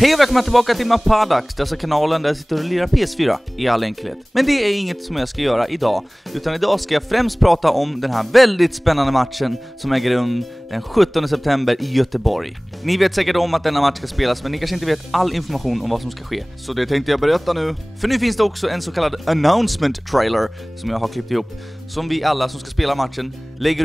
Hej och välkomna tillbaka till Mapadax, alltså kanalen där jag sitter och lirar PS4 i all enkelhet. Men det är inget som jag ska göra idag, utan idag ska jag främst prata om den här väldigt spännande matchen som äger rum den 17 september i Göteborg. Ni vet säkert om att denna match ska spelas, men ni kanske inte vet all information om vad som ska ske. Så det tänkte jag berätta nu. För nu finns det också en så kallad announcement trailer som jag har klippt ihop, som vi alla som ska spela matchen lägger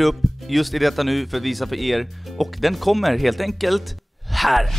upp just i detta nu för att visa för er, och den kommer helt enkelt här.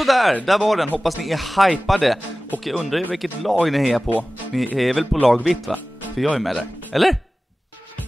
Sådär, där var den. Hoppas ni är hypade. Och jag undrar ju vilket lag ni hejar på. Ni är väl på lag vitt va? För jag är med där. Eller?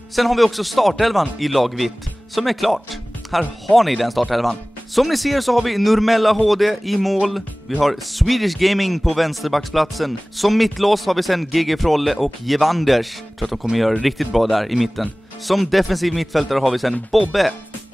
Sen har vi också startelvan i lag vitt, som är klart. Här har ni den startelvan. Som ni ser så har vi Nurmella HD i mål, vi har Swedish Gaming på vänsterbacksplatsen, som mittlås har vi sen GG Frolle och Gevanders. Jag tror att de kommer göra det riktigt bra där i mitten. Som defensiv mittfältare har vi sen Bobbe,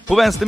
på vänster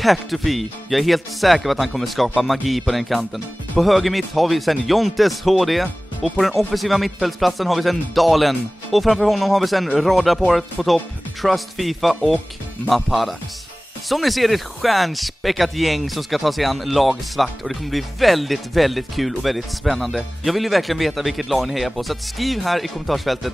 mitt, Jag är helt säker på att han kommer skapa magi på den kanten. På höger mitt har vi sen Jontes HD, och på den offensiva mittfältsplatsen har vi sen Dalen. Och framför honom har vi sen Radarparet på topp, Trust Fifa och Mapadax. Som ni ser är det ett stjärnspäckat gäng som ska ta sig an lag svart och det kommer bli väldigt, väldigt kul och väldigt spännande. Jag vill ju verkligen veta vilket lag ni hejar på, så att skriv här i kommentarsfältet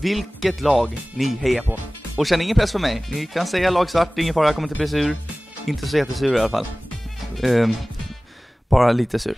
vilket lag ni hejar på. Och känn ingen press för mig, ni kan säga lag svart, det är ingen fara, jag kommer inte bli sur. Inte så jättesur i alla fall. Um, bara lite sur.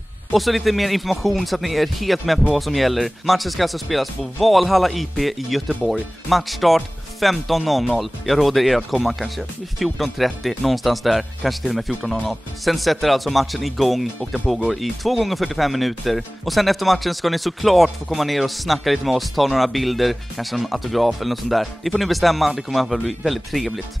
Och så lite mer information så att ni är helt med på vad som gäller. Matchen ska alltså spelas på Valhalla IP i Göteborg. Matchstart 15.00. Jag råder er att komma kanske 14.30, någonstans där, kanske till och med 14.00. Sen sätter alltså matchen igång och den pågår i 2 gånger 45 minuter. Och sen efter matchen ska ni såklart få komma ner och snacka lite med oss, ta några bilder, kanske någon autograf eller något sånt där. Det får ni bestämma, det kommer att bli väldigt trevligt.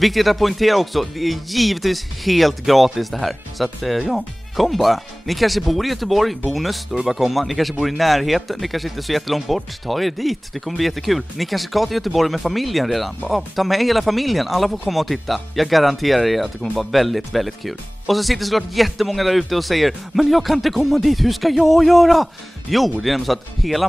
Viktigt att poängtera också, det är givetvis helt gratis det här. Så att, eh, ja, Kom bara! Ni kanske bor i Göteborg, bonus, då är det bara att komma. Ni kanske bor i närheten, ni kanske inte är så jättelångt bort. Ta er dit, det kommer bli jättekul. Ni kanske ska till Göteborg med familjen redan. Ja, ta med hela familjen, alla får komma och titta. Jag garanterar er att det kommer vara väldigt, väldigt kul. Och så sitter såklart jättemånga där ute och säger “Men jag kan inte komma dit, hur ska jag göra?” Jo, det är nämligen så att hela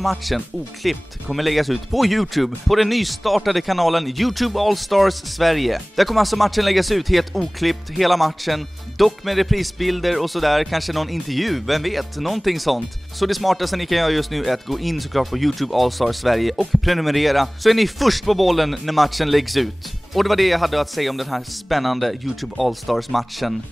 matchen, oklippt, kommer läggas ut på Youtube, på den nystartade kanalen Youtube All-Stars Sverige. Där kommer alltså matchen läggas ut helt oklippt, hela matchen, dock med reprisbilder och sådär, kanske någon intervju, vem vet? Någonting sånt. Så det smartaste ni kan göra just nu är att gå in såklart på Youtube All-Stars Sverige och prenumerera, så är ni först på bollen när matchen läggs ut. Och det var det jag hade att säga om den här spännande Youtube All-Stars-matchen.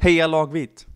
Heja lagvit!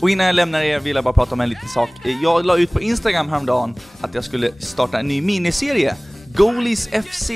Och innan jag lämnar er vill jag bara prata om en liten sak. Jag la ut på Instagram häromdagen att jag skulle starta en ny miniserie Goalies FC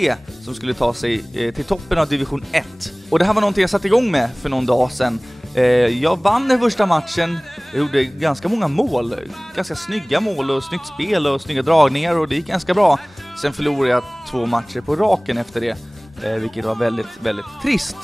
som skulle ta sig eh, till toppen av division 1. Och det här var någonting jag satte igång med för någon dag sedan. Eh, jag vann den första matchen, jag gjorde ganska många mål, ganska snygga mål och snyggt spel och snygga dragningar och det gick ganska bra. Sen förlorade jag två matcher på raken efter det, eh, vilket var väldigt, väldigt trist.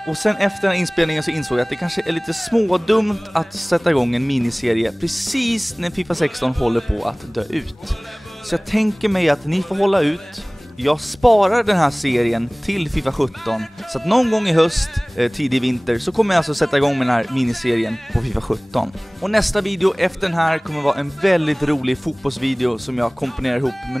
Och sen efter den här inspelningen så insåg jag att det kanske är lite smådumt att sätta igång en miniserie precis när Fifa 16 håller på att dö ut. Så jag tänker mig att ni får hålla ut jag sparar den här serien till Fifa 17, så att någon gång i höst, eh, tidig vinter, så kommer jag alltså sätta igång med den här miniserien på Fifa 17. Och nästa video efter den här kommer vara en väldigt rolig fotbollsvideo som jag komponerar ihop med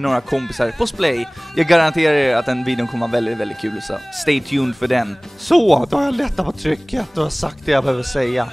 några kompisar på Splay. Jag garanterar er att den videon kommer vara väldigt, väldigt kul, så stay tuned för den. Så, då har jag lättat på trycket och sagt det jag behöver säga.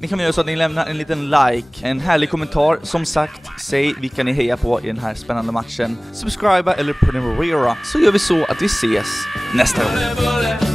Ni kan göra så att ni lämnar en liten like, en härlig kommentar, som sagt, säg vilka ni hejar på i den här spännande matchen, subscriba eller prenumerera, så gör vi så att vi ses nästa gång.